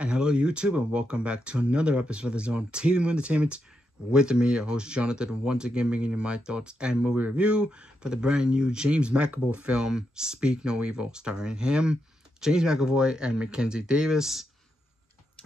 And hello YouTube and welcome back to another episode of the Zone TV Entertainment with me, your host Jonathan, once again bringing you my thoughts and movie review for the brand new James McAvoy film, Speak No Evil, starring him, James McAvoy, and Mackenzie Davis.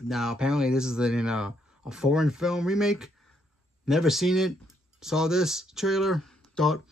Now, apparently this is in a, a foreign film remake. Never seen it. Saw this trailer. Thought,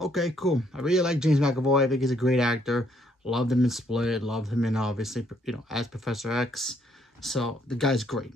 okay, cool. I really like James McAvoy. I think he's a great actor. Loved him in Split. Loved him in, obviously, you know, as Professor X. So the guy's great.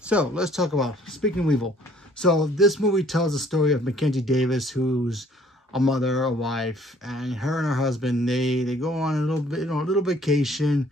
So let's talk about Speak No Evil. So this movie tells the story of Mackenzie Davis, who's a mother, a wife, and her and her husband. They they go on a little bit, you know, a little vacation.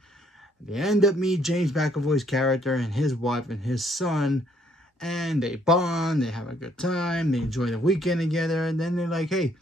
They end up meet James McAvoy's character and his wife and his son, and they bond. They have a good time. They enjoy the weekend together, and then they're like, "Hey,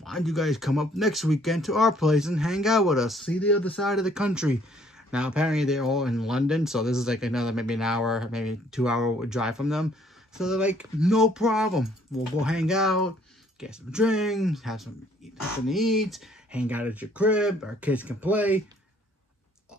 why don't you guys come up next weekend to our place and hang out with us? See the other side of the country." Now, apparently they're all in London, so this is like another maybe an hour, maybe two hour drive from them. So they're like, no problem. We'll go hang out, get some drinks, have some something to eat, hang out at your crib. Our kids can play.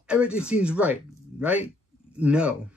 Everything seems right, right? No.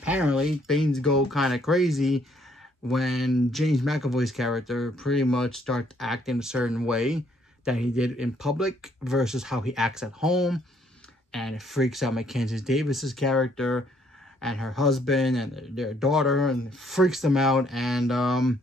Apparently, things go kind of crazy when James McAvoy's character pretty much starts acting a certain way that he did in public versus how he acts at home and it freaks out Mackenzie Davis's character and her husband and their daughter and freaks them out and um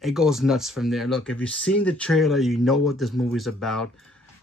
it goes nuts from there. Look, if you've seen the trailer, you know what this movie's about.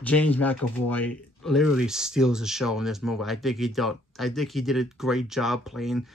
James McAvoy literally steals the show in this movie. I think he did I think he did a great job playing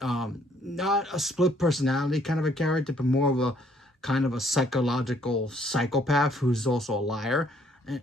um not a split personality kind of a character, but more of a kind of a psychological psychopath who's also a liar.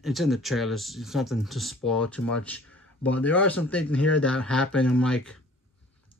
It's in the trailers. It's nothing to spoil too much. But there are some things in here that happen. I'm like,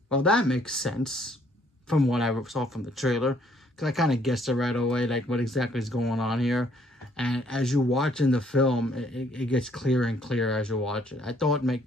well, that makes sense from what I saw from the trailer. Because I kind of guessed it right away, like what exactly is going on here. And as you watch in the film, it, it gets clearer and clearer as you watch it. I thought make,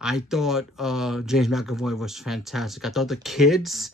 I thought uh, James McAvoy was fantastic. I thought the kids,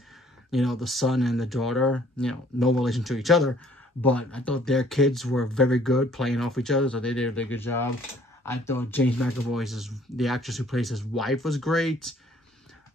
you know, the son and the daughter, you know, no relation to each other, but I thought their kids were very good playing off each other, so they did a good job. I thought James McAvoy's, the actress who plays his wife, was great.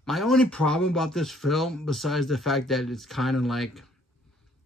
My only problem about this film, besides the fact that it's kind of like,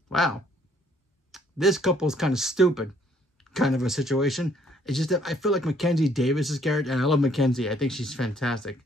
wow, this couple is kind of stupid, kind of a situation. It's just that I feel like Mackenzie Davis's character, and I love Mackenzie. I think she's fantastic.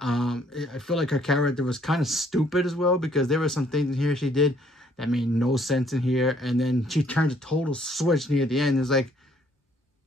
Um, I feel like her character was kind of stupid as well because there were some things in here she did that made no sense in here. And then she turned a total switch near the end. It's like,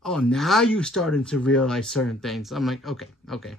oh, now you're starting to realize certain things. I'm like, okay, okay.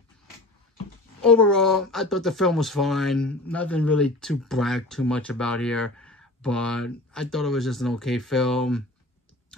Overall, I thought the film was fine. Nothing really to brag too much about here. But I thought it was just an okay film.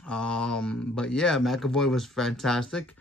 Um, but yeah, McAvoy was fantastic.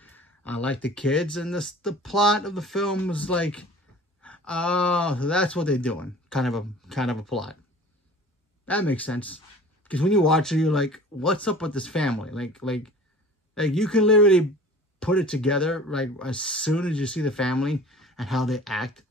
I like the kids. And this the plot of the film was like, oh, so that's what they're doing. Kind of a kind of a plot. That makes sense. Because when you watch it, you're like, what's up with this family? Like, like, like you can literally put it together like as soon as you see the family and how they act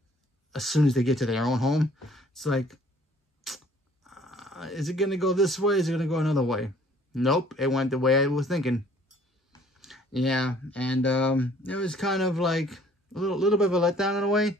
as soon as they get to their own home. It's like, uh, is it going to go this way? Is it going to go another way? Nope, it went the way I was thinking. Yeah, and um, it was kind of like a little, little bit of a letdown in a way.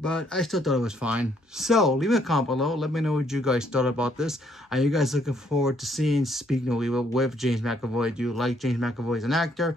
But I still thought it was fine. So, leave me a comment below. Let me know what you guys thought about this. Are you guys looking forward to seeing Speak No Evil with James McAvoy? Do you like James McAvoy as an actor?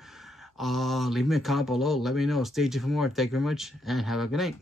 Uh, leave me a comment below. Let me know. Stay tuned for more. Thank you very much. And have a good night.